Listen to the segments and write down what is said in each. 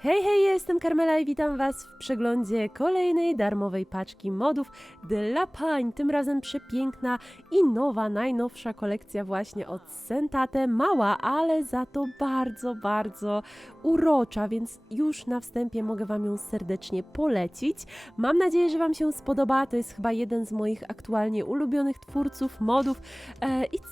Hej, hej, jestem Karmela i witam Was w przeglądzie kolejnej darmowej paczki modów dla pań. Tym razem przepiękna i nowa, najnowsza kolekcja właśnie od Sentate. Mała, ale za to bardzo, bardzo urocza, więc już na wstępie mogę Wam ją serdecznie polecić. Mam nadzieję, że Wam się spodoba. To jest chyba jeden z moich aktualnie ulubionych twórców modów. E, I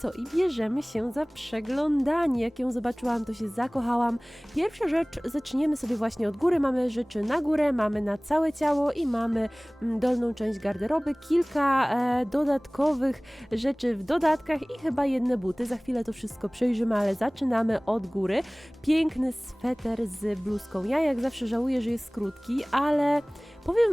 co? I bierzemy się za przeglądanie. Jak ją zobaczyłam, to się zakochałam. Pierwsza rzecz, zaczniemy sobie właśnie od góry. Mamy rzeczy na górę, mamy na całe ciało i mamy mm, dolną część garderoby. Kilka e, dodatkowych rzeczy w dodatkach i chyba jedne buty. Za chwilę to wszystko przejrzymy, ale zaczynamy od góry. Piękny sweter z bluzką. Ja jak zawsze żałuję, że jest krótki, ale powiem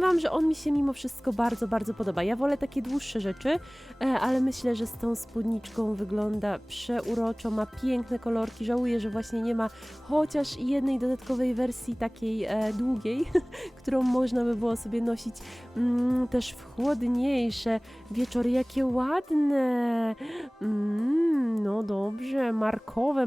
Wam, że on mi się mimo wszystko bardzo, bardzo podoba. Ja wolę takie dłuższe rzeczy, e, ale myślę, że z tą spódniczką wygląda przeuroczo, ma piękne kolorki. Żałuję, że właśnie nie ma chociaż jednej dodatkowej wersji takiej e, długiej, którą można by było sobie nosić mm, też w chłodniejsze wieczory. Jakie ładne! Mm, no dobrze, markowe,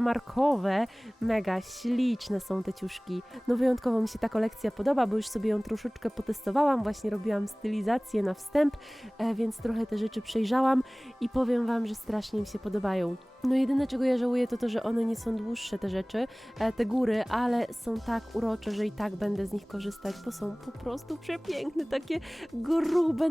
markowe. Mega śliczne są te ciuszki. No wyjątkowo mi się ta kolekcja podoba, bo już sobie ją troszeczkę potestowałam, właśnie robiłam stylizację na wstęp, e, więc trochę te rzeczy przejrzałam i powiem Wam, że strasznie mi się podobają. No jedyne czego ja żałuję to to, że one nie są dłuższe te rzeczy, e, te góry, ale są tak urocze, że i tak będę z nich korzystać, bo są po prostu przepiękne, takie grube,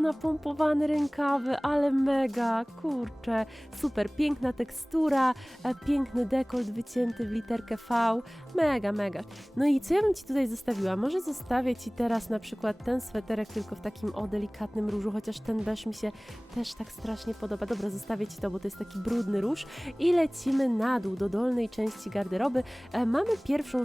napompowane rękawy, ale mega, kurczę, super, piękna tekstura, e, piękny dekolt wycięty w literkę V, mega, mega. No i co ja bym Ci tutaj zostawiła? Może zostawię Ci teraz na przykład ten sweterek tylko w takim o delikatnym różu, chociaż ten beż mi się też tak strasznie podoba. Dobra, zostawię Ci to, bo to jest taki brudny róż i lecimy na dół do dolnej części garderoby. E, mamy pierwszą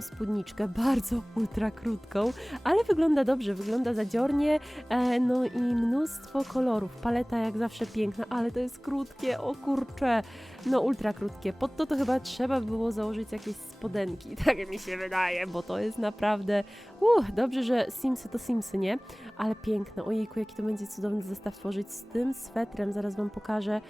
spódniczkę, bardzo ultra krótką, ale wygląda dobrze, wygląda zadziornie, e, no i mnóstwo kolorów. Paleta jak zawsze piękna, ale to jest krótkie, o kurcze, no ultra krótkie. Pod to to chyba trzeba było założyć jakieś spodenki, tak mi się wydaje, bo to jest naprawdę, uh, dobrze, że Simsy to Simsy, nie? Ale piękne, ojejku, jaki to będzie cudowny zestaw tworzyć z tym swetrem, zaraz Wam pokażę.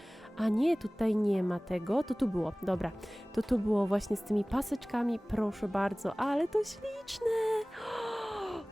A nie, tutaj nie ma tego, to tu było, dobra. To tu było właśnie z tymi paseczkami, proszę bardzo, ale to śliczne!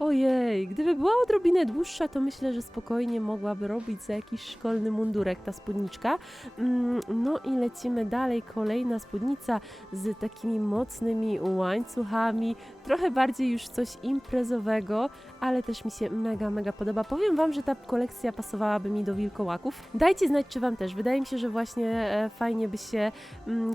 Ojej, gdyby była odrobinę dłuższa, to myślę, że spokojnie mogłaby robić za jakiś szkolny mundurek ta spódniczka. Mm, No i lecimy dalej, kolejna spódnica z takimi mocnymi łańcuchami, trochę bardziej już coś imprezowego, ale też mi się mega, mega podoba. Powiem Wam, że ta kolekcja pasowałaby mi do wilkołaków. Dajcie znać, czy Wam też. Wydaje mi się, że właśnie e, fajnie by się mm,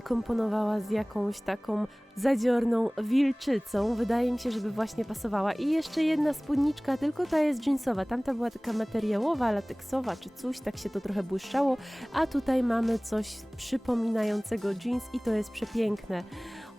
komponowała z jakąś taką zadziorną wilczycą. Wydaje mi się, żeby właśnie pasowała. I jeszcze jedna spódniczka, tylko ta jest jeansowa. Tamta była taka materiałowa, lateksowa czy coś, tak się to trochę błyszczało. A tutaj mamy coś przypominającego jeans i to jest przepiękne.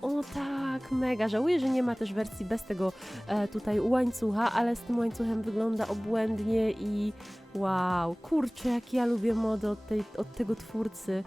O tak, mega. Żałuję, że nie ma też wersji bez tego e, tutaj łańcucha, ale z tym łańcuchem wygląda obłędnie i wow, kurczę, jak ja lubię modę od, tej, od tego twórcy.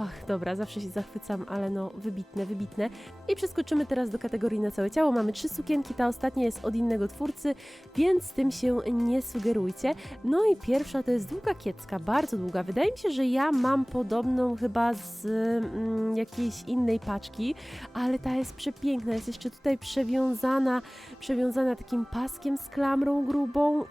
Ach, dobra, zawsze się zachwycam, ale no, wybitne, wybitne. I przeskoczymy teraz do kategorii na całe ciało. Mamy trzy sukienki, ta ostatnia jest od innego twórcy, więc tym się nie sugerujcie. No i pierwsza to jest długa kiecka, bardzo długa. Wydaje mi się, że ja mam podobną chyba z mm, jakiejś innej paczki, ale ta jest przepiękna, jest jeszcze tutaj przewiązana, przewiązana takim paskiem z klamrą grubą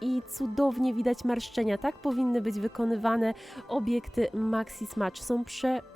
i cudownie widać marszczenia. Tak powinny być wykonywane obiekty Maxi Smacz. Są przepiękne.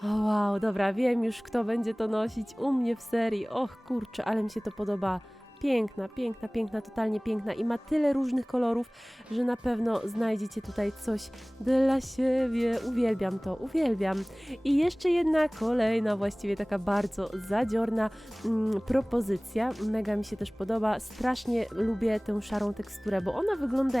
O wow, dobra, wiem już kto będzie to nosić u mnie w serii. Och kurczę, ale mi się to podoba. Piękna, piękna, piękna, totalnie piękna i ma tyle różnych kolorów, że na pewno znajdziecie tutaj coś dla siebie. Uwielbiam to, uwielbiam. I jeszcze jedna kolejna, właściwie taka bardzo zadziorna mm, propozycja. Mega mi się też podoba. Strasznie lubię tę szarą teksturę, bo ona wygląda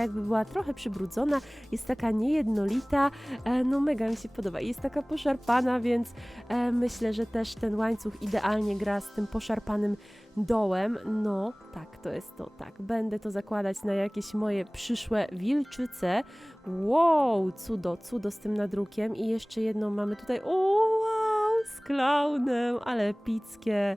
jakby była trochę przybrudzona, jest taka niejednolita. E, no mega mi się podoba. Jest taka poszarpana, więc e, myślę, że też ten łańcuch idealnie gra z tym poszarpanym dołem. No, tak, to jest to, tak. Będę to zakładać na jakieś moje przyszłe wilczyce. Wow, cudo, cudo z tym nadrukiem. I jeszcze jedną mamy tutaj. O, wow, z klaunem, ale epickie.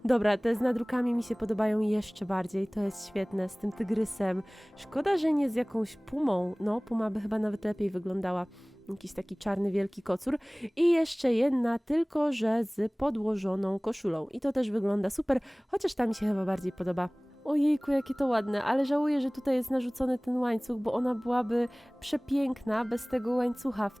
Dobra, te z nadrukami mi się podobają jeszcze bardziej. To jest świetne, z tym tygrysem. Szkoda, że nie z jakąś pumą. No, puma by chyba nawet lepiej wyglądała. Jakiś taki czarny wielki kocur i jeszcze jedna, tylko że z podłożoną koszulą i to też wygląda super, chociaż ta mi się chyba bardziej podoba. Ojejku, jakie to ładne, ale żałuję, że tutaj jest narzucony ten łańcuch, bo ona byłaby przepiękna bez tego łańcucha w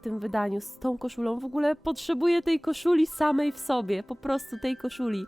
tym wydaniu, z tą koszulą. W ogóle potrzebuję tej koszuli samej w sobie, po prostu tej koszuli.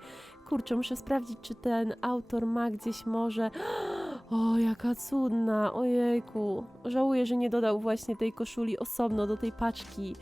Kurczę, muszę sprawdzić, czy ten autor ma gdzieś może... O, jaka cudna, ojejku. Żałuję, że nie dodał właśnie tej koszuli osobno do tej paczki.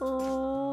O,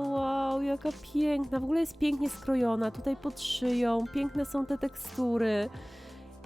wow, jaka piękna. W ogóle jest pięknie skrojona, tutaj pod szyją, piękne są te tekstury.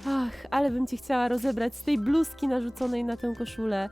Ach, ale bym ci chciała rozebrać z tej bluzki narzuconej na tę koszulę.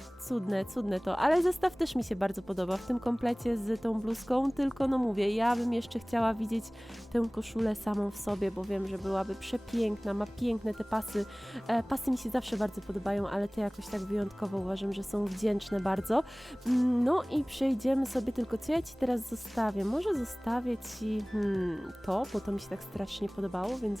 Cudne, cudne to, ale zestaw też mi się bardzo podoba w tym komplecie z tą bluzką, tylko no mówię, ja bym jeszcze chciała widzieć tę koszulę samą w sobie, bo wiem, że byłaby przepiękna, ma piękne te pasy. E, pasy mi się zawsze bardzo podobają, ale te jakoś tak wyjątkowo uważam, że są wdzięczne bardzo. Mm, No i przejdziemy sobie tylko, co ja Ci teraz zostawię? Może zostawię Ci hmm, to, bo to mi się tak strasznie podobało, więc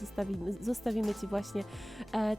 zostawimy, zostawimy Ci właśnie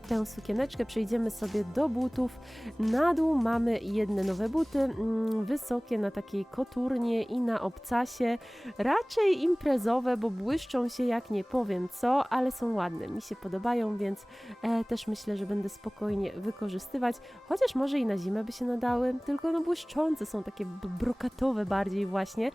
tę sukieneczkę. Przejdziemy sobie do butów. Na dół mamy jedne nowe buty, mm, wysokie na takiej koturnie i na obcasie. Raczej imprezowe, bo błyszczą się jak nie powiem co, ale są ładne. Mi się podobają, więc e, też myślę, że będę spokojnie wykorzystywać. Chociaż może i na zimę by się nadały, tylko no błyszczące są takie brokatowe bardziej właśnie,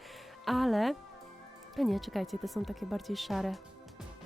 ale... A nie, czekajcie, te są takie bardziej szare.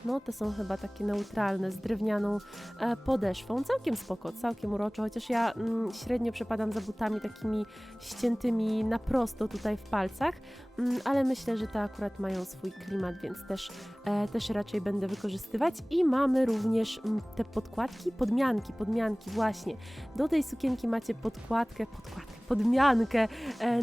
No, te są chyba takie neutralne, z drewnianą e, podeszwą. Całkiem spoko, całkiem urocze, chociaż ja mm, średnio przepadam za butami takimi ściętymi na prosto tutaj w palcach, mm, ale myślę, że te akurat mają swój klimat, więc też, e, też raczej będę wykorzystywać. I mamy również mm, te podkładki, podmianki, podmianki właśnie. Do tej sukienki macie podkładkę, podkładkę, podmiankę e,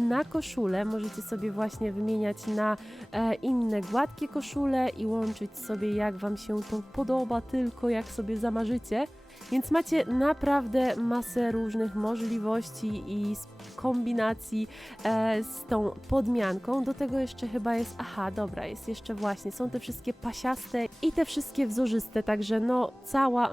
na koszulę. Możecie sobie właśnie wymieniać na e, inne gładkie koszule i łączyć sobie jak Wam się to podoba, tylko jak sobie zamarzycie. Więc macie naprawdę masę różnych możliwości i kombinacji e, z tą podmianką. Do tego jeszcze chyba jest, aha, dobra, jest jeszcze właśnie, są te wszystkie pasiaste i te wszystkie wzorzyste, także no cała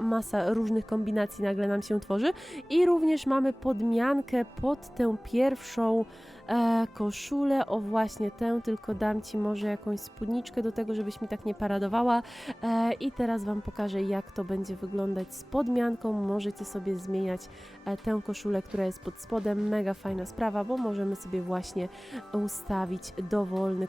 masa różnych kombinacji nagle nam się tworzy. I również mamy podmiankę pod tę pierwszą e, koszulę, o właśnie tę, tylko dam Ci może jakąś spódniczkę do tego, żebyś mi tak nie paradowała. E, I teraz Wam pokażę, jak to będzie wyglądać z podmianką. Możecie sobie zmieniać e, tę koszulę, która jest pod spodem. Mega fajna sprawa, bo możemy sobie właśnie ustawić dowolny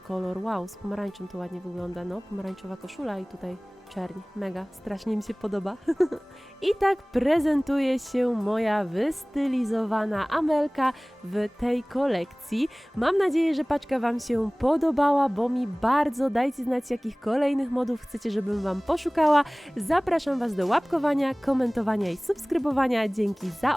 kolor. Wow, z pomarańczą to ładnie wygląda, no, pomarańczowa koszula i tutaj czerń. Mega, strasznie mi się podoba. I tak prezentuje się moja wystylizowana Amelka w tej kolekcji. Mam nadzieję, że paczka Wam się podobała, bo mi bardzo dajcie znać, jakich kolejnych modów chcecie, żebym Wam poszukała. Zapraszam Was do łapkowania, komentowania i subskrybowania. Dzięki za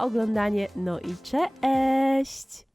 oglądanie. No i cześć!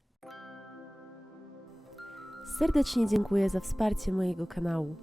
Serdecznie dziękuję za wsparcie mojego kanału.